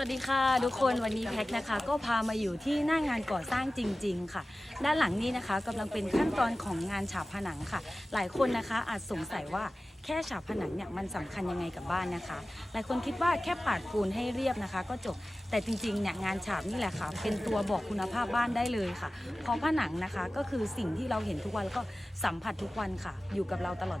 วัสดีค่ะทุกคนวันนี้แพ็คนะคะก็พามาอยู่ที่หน้างานก่อสร้างจริง ๆ ค่ะ ด้านหลังนี้นะคะกำลังเป็นขั้นตอนของงานฉาบผนังค่ะ หลายคนนะคะอาจสงสัยว่าแค่ฉาบผนังเนี่ยมันสำคัญยังไงกับบ้านนะคะ หลายคนคิดว่าแค่ปาดปูนให้เรียบนะคะ ก็จบแต่จริงๆเนี่ยงานฉาบนี่แหละค่ะ เป็นตัวบอกคุณภาพบ้านได้เลยค่ะ เพราะผนังนะคะก็คือสิ่งที่เราเห็นทุกวันแล้วก็สัมผัสทุกวันค่ะ อยู่กับเราตลอด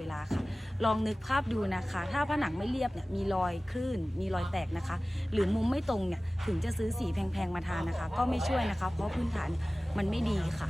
เวลาค่ะ ลองนึกภาพดูนะคะ ถ้าผนังไม่เรียบเนี่ยมีรอยคลื่น มีรอยแตกนะคะ หรือมุมไม่ตรงเนี่ยถึงจะซื้อสีแพงๆมาทานนะคะ ก็ไม่ช่วยนะคะ เพราะพื้นฐานมันไม่ดีค่ะ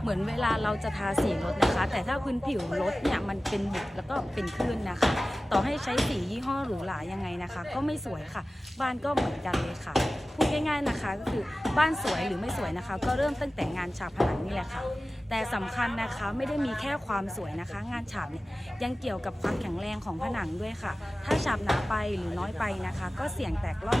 เหมือนเวลาเราจะทาสีรถนะคะ แต่ถ้าพื้นผิวรถเนี่ยมันเป็นบุบแล้วก็เป็นคลื่นนะคะ ต่อให้ใช้สียี่ห้อหรูหรายังไงนะคะ ก็ไม่สวยค่ะ บ้านก็เหมือนกันเลยค่ะ พูดง่ายๆนะคะ ก็คือบ้านสวยหรือไม่สวยนะคะ ก็เริ่มตั้งแต่งานฉาบผนังนี่แหละค่ะ แต่สำคัญนะคะไม่ได้มีแค่ความสวยนะคะ งานฉาบเนี่ยยังเกี่ยวกับความแข็งแรงของผนังด้วยค่ะ ถ้าฉาบหนาไปหรือน้อยไปนะคะ ก็เสี่ยงแตกร่อน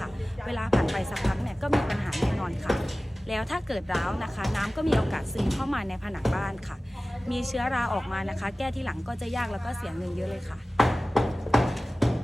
ค่ะ เวลาผ่านไปสักพักเนี่ยก็มีปัญหาแน่นอนค่ะ แล้วถ้าเกิดร้าวนะคะ น้ำก็มีโอกาสซึมเข้ามาในผนังบ้านค่ะ มีเชื้อราออกมานะคะ แก้ที่หลังก็จะยากแล้วก็เสียเงินเยอะเลยค่ะ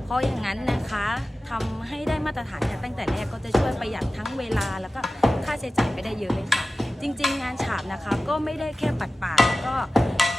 เพราะอย่างนั้นนะคะทำให้ได้มาตรฐานเนี่ยตั้งแต่แรกก็จะช่วยประหยัดทั้งเวลาแล้วก็ค่าใช้จ่ายไปได้เยอะเลยค่ะ จริง ๆ งานฉาบนะคะก็ไม่ได้แค่ปัดปาดแล้วก็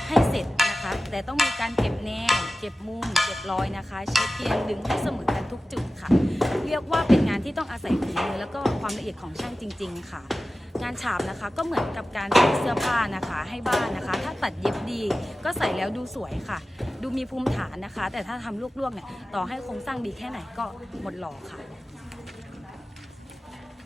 ให้เสร็จ นะคะ แต่ต้องมีการเก็บแนวเก็บมุมเก็บรอยนะคะใช้เทียนดึงให้เสมอกันทุกจุดค่ะ เรียกว่าเป็นงานที่ต้องอาศัยฝีมือแล้วก็ความละเอียดของช่างจริง ๆ ค่ะ งานฉาบนะคะก็เหมือนกับการใส่เสื้อผ้านะคะ ให้บ้านนะคะ ถ้าตัดเย็บดีก็ใส่แล้วดูสวยค่ะ ดูมีภูมิฐานนะคะ แต่ถ้าทำลวกๆเนี่ยต่อให้โครงสร้างดีแค่ไหนก็หมดหล่อค่ะ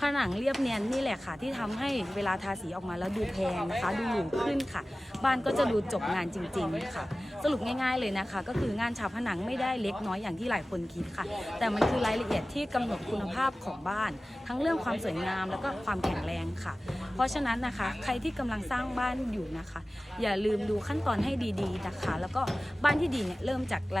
ผนังเรียบเนียนนี่แหละค่ะ ที่ทำให้เวลาทาสีออกมาแล้วดูแพงนะคะ ดูหรูขึ้นค่ะ บ้านก็จะดูจบงานจริง ๆ ค่ะ สรุปง่าย ๆเลยนะคะ ก็คืองานฉาบผนังไม่ได้เล็กน้อยอย่างที่หลายคนคิดค่ะ แต่มันคือรายละเอียดที่กำหนดคุณภาพของบ้าน ทั้งเรื่องความสวยงามแล้วก็ความแข็งแรงค่ะ เพราะฉะนั้นนะคะ ใครที่กำลังสร้างบ้านอยู่นะคะ อย่าลืมดูขั้นตอนให้ดี ๆ นะคะ แล้วก็บ้านที่ดีเนี่ยเริ่มจากร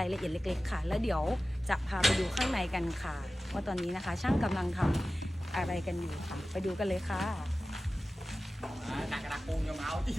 ายละเอียดเล็ก ๆ ค่ะ แล้วเดี๋ยวจะพาไปดูข้างในกันค่ะ ว่าตอนนี้นะคะ ช่างกำลังทำ อะไรกันอยู่ค่ะ ไปดูกันเลยค่ะหนักกระดักปูนยังเอาที่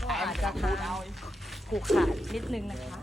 ก็อาจจะทางผูกขาดนิดนึงนะคะ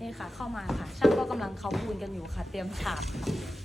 นี่ค่ะเข้ามาค่ะ ช่างก็กำลังเขาปูนกันอยู่ค่ะ เตรียมฉาบค่ะ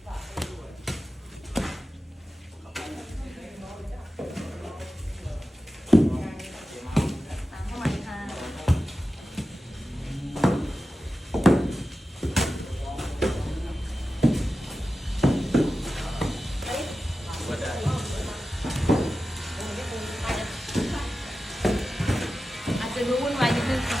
วุ่นวายนิดนึงค่ะ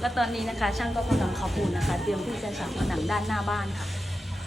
แล้วตอนนี้นะคะ ช่างก็กำลังขาปูนนะคะ เตรียมที่จะฉาบผนังด้านหน้าบ้านค่ะ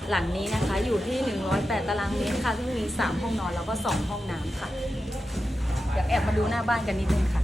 หลังนี้นะคะอยู่ที่ 108 ตารางเมตรค่ะ ซึ่งมี 3 ห้องนอนแล้วก็ 2 ห้องน้ำค่ะเดี๋ยวแอบมาดูหน้าบ้านกันนิดนึงค่ะ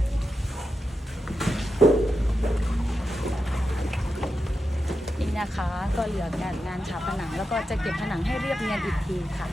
นี่นะคะก็เหลืองานงานฉาบผนังแล้วก็จะเก็บผนังให้เรียบเนียนอีกทีค่ะ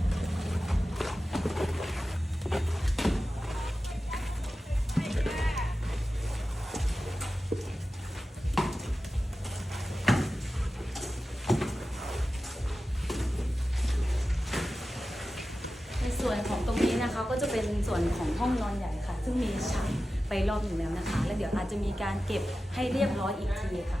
นะคะก็จะเป็นส่วนของห้องนอนใหญ่ค่ะ ซึ่งมีฉากไปรอบหนึ่งแล้วนะคะ แล้วเดี๋ยวอาจจะมีการเก็บให้เรียบร้อยอีกทีค่ะ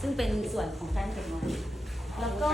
ซึ่งเป็นส่วนของการเก็บนอนแล้วก็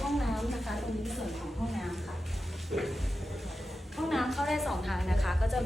ห้องน้ำนะคะ ตรงนี้ส่วนของห้องน้ำค่ะ ห้องน้ำเข้าได้สองทางนะคะ ก็จะ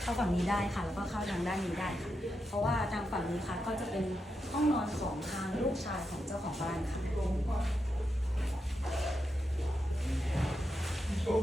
เข้าฝั่งนี้ได้ค่ะ แล้วก็เข้าทางด้านนี้ได้ค่ะ เพราะว่าทางฝั่งนี้ค่ะก็จะเป็นห้องนอนของทางลูกชายของเจ้าของบ้านค่ะ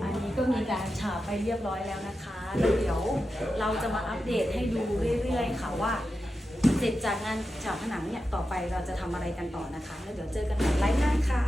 อันนี้ก็มีการฉาบไปเรียบร้อยแล้วนะคะแล้วเดี๋ยวเราจะมาอัปเดตให้ดูเรื่อยๆ ค่ะว่าเสร็จจากงานฉาบผนังเนี่ยต่อไปเราจะทำอะไรกันต่อนะคะ แล้วเดี๋ยวเจอกันใหม่ไลฟ์หน้าค่ะ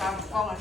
ตามกล้องอะ